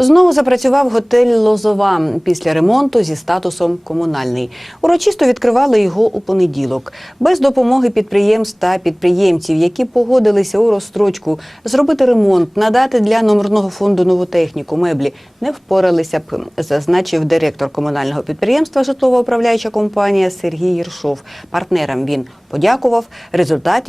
Знову запрацював готель Лозова після ремонту зі статусом комунальний. Урочисто відкривали його у понеділок. Без допомоги підприємств та підприємців, які погодилися у розстрочку зробити ремонт, надати для номерного фонду нову техніку, меблі, не впоралися б, зазначив директор комунального підприємства житлово-управляюча компанія Сергій Єршов. Партнерам він подякував. Результат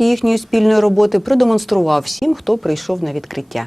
їхньої спільної роботи продемонстрував всім, хто прийшов на відкриття.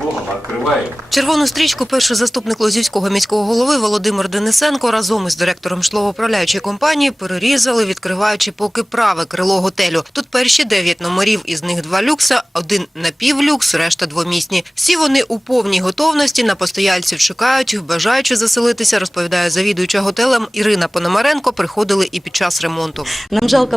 Богом открываем. Червону стрічку перший заступник Лозівського міського голови Володимир Денисенко разом із директором житлово-управляючої компанії перерізали, відкриваючи поки праве крило готелю. Тут перші дев'ять номерів, із них два люкса, один напівлюкс, решта двомісні. Всі вони у повній готовності, на постояльців чекають, бажаючи заселитися, розповідає завідуюча готелем Ірина Пономаренко, приходили і під час ремонту. Нам жалко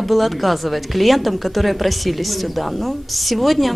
было отказывать клиентам, которые просились сюда. Но сегодня,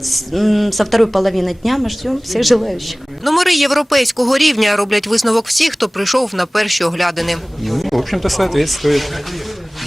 с- м, со второй половины дня, ми ждемо всіх желаючих. Номери європейського рівня роблять висновок всіх, хто прийшов на перші оглядини. Ну, в общем-то, соответствует.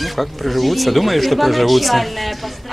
Ну, как приживутся, думаю, что приживутся.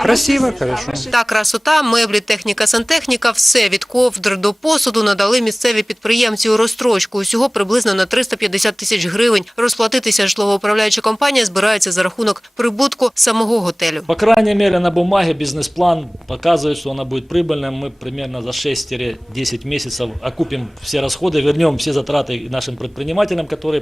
Красиво, хорошо. Та красота, меблі, техніка, сантехніка – все від ковдр до посуду надали місцеві підприємці у розстрочку. Усього приблизно на 350 тисяч гривень. Розплатитися житлово-управляюча компанія збирається за рахунок прибутку самого готелю. По крайней мере, на бумаге бизнес-план показывает, что она будет прибыльной. Мы примерно за 6-10 месяцев окупим все расходы, вернем все затраты нашим предпринимателям, которые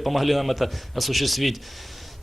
помогли нам это осуществить.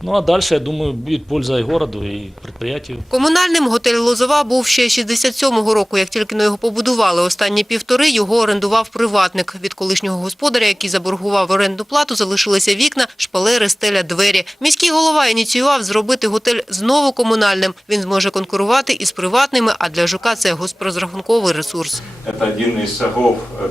Ну а дальше, я думаю, будет польза и городу, и предприятию. Комунальним готель «Лозова» був ще 67-го року. Як тільки на його побудували, останні півтори його орендував приватник. Від колишнього господаря, який заборгував орендну плату, залишилися вікна, шпалери, стеля, двері. Міський голова ініціював зробити готель знову комунальним. Він зможе конкурувати із приватними, а для ЖК це госпрозрахунковий ресурс. Это один из шагов э,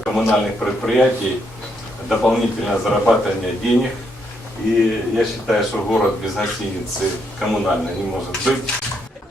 коммунальных предприятий, дополнительное зарабатывание денег. И я считаю, что город без гостиницы коммунально не может быть.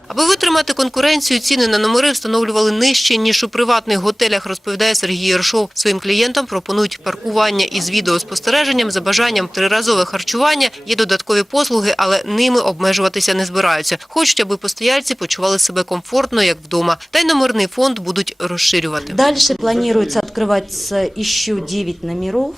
Аби витримати конкуренцію, ціни на номери встановлювали нижче, ніж у приватних готелях, розповідає Сергій Єршов. Своїм клієнтам пропонують паркування із відеоспостереженням, за бажанням триразове харчування. Є додаткові послуги, але ними обмежуватися не збираються. Хочуть, аби постояльці почували себе комфортно, як вдома. Та й номерний фонд будуть розширювати. Дальше планируется открывать еще 9 номеров,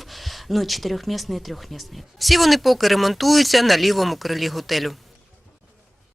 но четырехместные и трехместные. Всі вони поки ремонтуються на лівому крилі готелю.